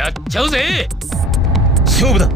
やっちゃうぜ勝負だ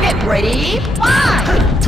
Get ready, fight!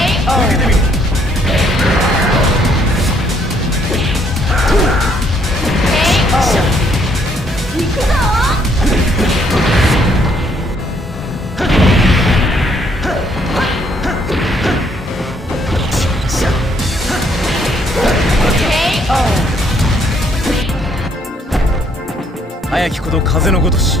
早きこと風のごとし。